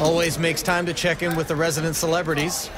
Always makes time to check in with the resident celebrities.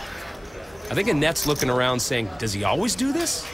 I think Annette's looking around saying, does he always do this?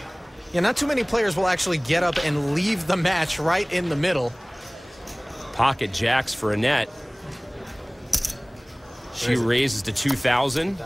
Yeah, not too many players will actually get up and leave the match right in the middle. Pocket jacks for Annette. She raises to 2,000.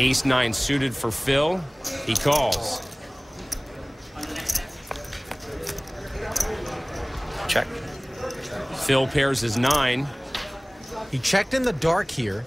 Ace nine suited for Phil. He calls. Check. Phil pairs his nine. He checked in the dark here.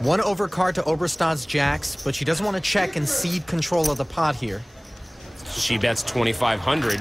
One overcard to Oberstad's jacks, but she doesn't want to check and cede control of the pot here. She bets 2,500.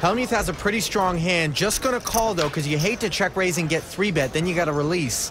Hellmuth has a pretty strong hand. Just going to call, though, because you hate to check raise and get three bet. Then you got to release.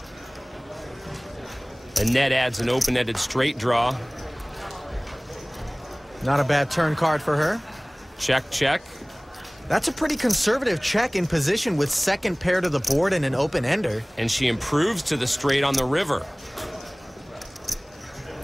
Annette adds an open-ended straight draw. Not a bad turn card for her. Check, check. That's a pretty conservative check in position with second pair to the board and an open ender. And she improves to the straight on the river.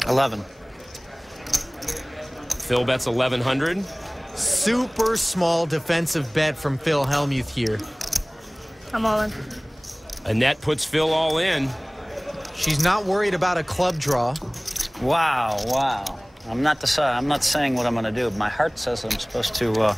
11. Phil bets 1,100. Super small defensive bet from Phil Hellmuth here. I'm all in. Annette puts Phil all in. She's not worried about a club draw. Wow, wow. I'm not deci- I'm not saying what I'm going to do. My heart says I'm supposed to uh,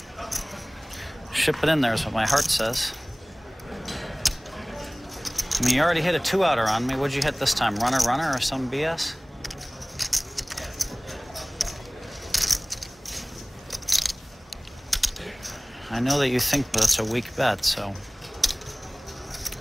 ship it in there. Is what my heart says. I mean, you already hit a two-outer on me. What'd you hit this time? Runner, runner, or some BS? I know that you think that's a weak bet, so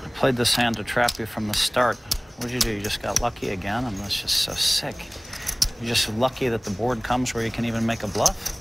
I played this hand to trap you from the start. What'd you do? You just got lucky again? I'm that's just so sick. You're just lucky that the board comes where you can even make a bluff?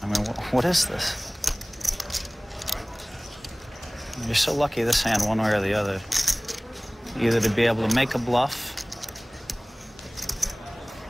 I mean, wh- what is this? You're so lucky this hand, one way or the other. Either to be able to make a bluff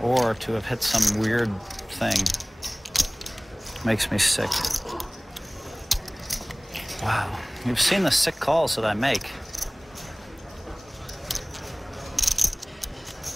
or to have hit some weird thing. Makes me sick. Wow. You've seen the sick calls that I make.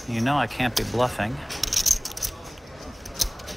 You know I can't be bluffing.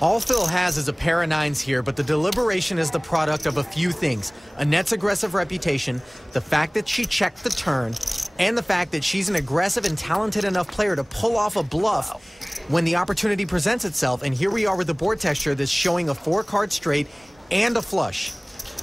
All Phil has is a pair of nines here, but the deliberation is the product of a few things. Annette's aggressive reputation, the fact that she checked the turn, and the fact that she's an aggressive and talented enough player to pull off a bluff when the opportunity presents itself. And here we are with the board texture that's showing a four card straight and a flush.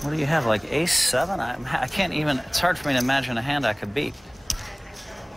What do you have, like ace seven? I, I can't even, it's hard for me to imagine a hand I could beat.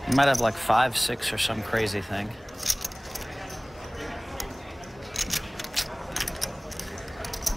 You might have like five, six, or some crazy thing.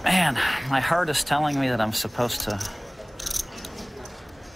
Man, my heart is telling me that I'm supposed to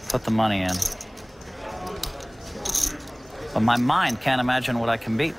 put the money in. But my mind can't imagine what I can beat.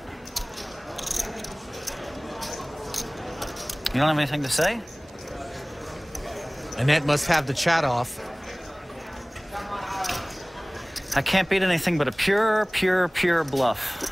You don't have anything to say? Annette must have the chat off. I can't beat anything but a pure, pure, pure bluff.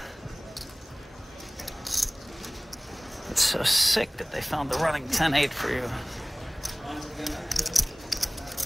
It's so sick that they found the running 10-8 for you.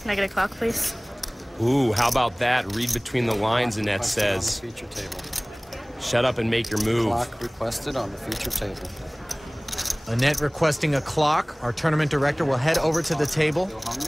Can I get a clock, please? Ooh, how about that? Read between the lines, Annette Requested says. feature table. Shut up and make your move. Clock requested on the feature table. Annette requesting a clock. Our tournament director will head over to the table. Bill Hummer?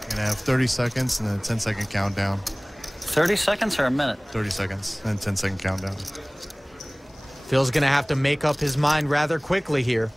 You're gonna have 30 seconds and then a 10 second countdown. 30 seconds or a minute? 30 seconds and 10 second countdown. Phil's going to have to make up his mind rather quickly here.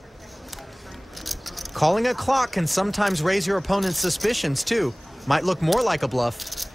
Calling a clock can sometimes raise your opponent's suspicions, too. Might look more like a bluff.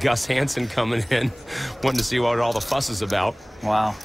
Gus Hansen coming in, wanting to see what all the fuss is about. Wow.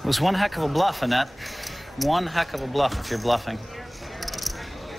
It was one heck of a bluff, Annette. One heck of a bluff if you're bluffing.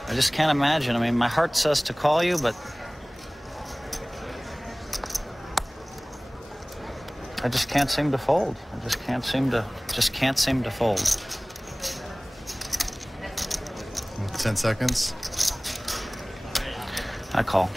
I just can't imagine. I mean, my heart says to call you, but I just can't seem to fold. I just can't seem to just can't seem to fold. 10 seconds. I call.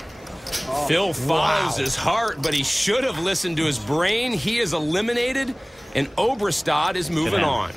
Phil follows his heart, but he should have listened to his brain. He is eliminated, and Oberstad is moving on.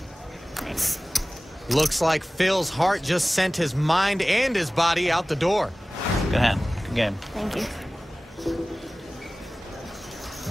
Nice. Looks like Phil's heart just sent his mind and his body out the door. Good hand. Good game. Thank you.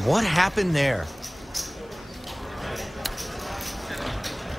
What happened there?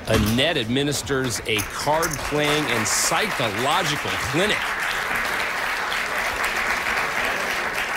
Annette administers a card playing and psychological clinic.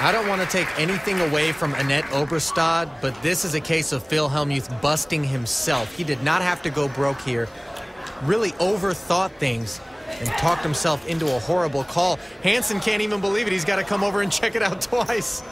I don't want to take anything away from Annette Oberstad, but this is a case of Phil Hellmuth busting himself. He did not have to go broke here. Really overthought things and talked himself into a horrible call. Hansen can't even believe it. He's got to come over and check it out twice.